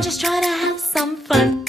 just trying to have some fun.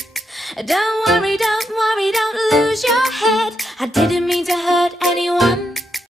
Don't worry, don't worry, don't lose your head. I didn't mean to hurt anyone.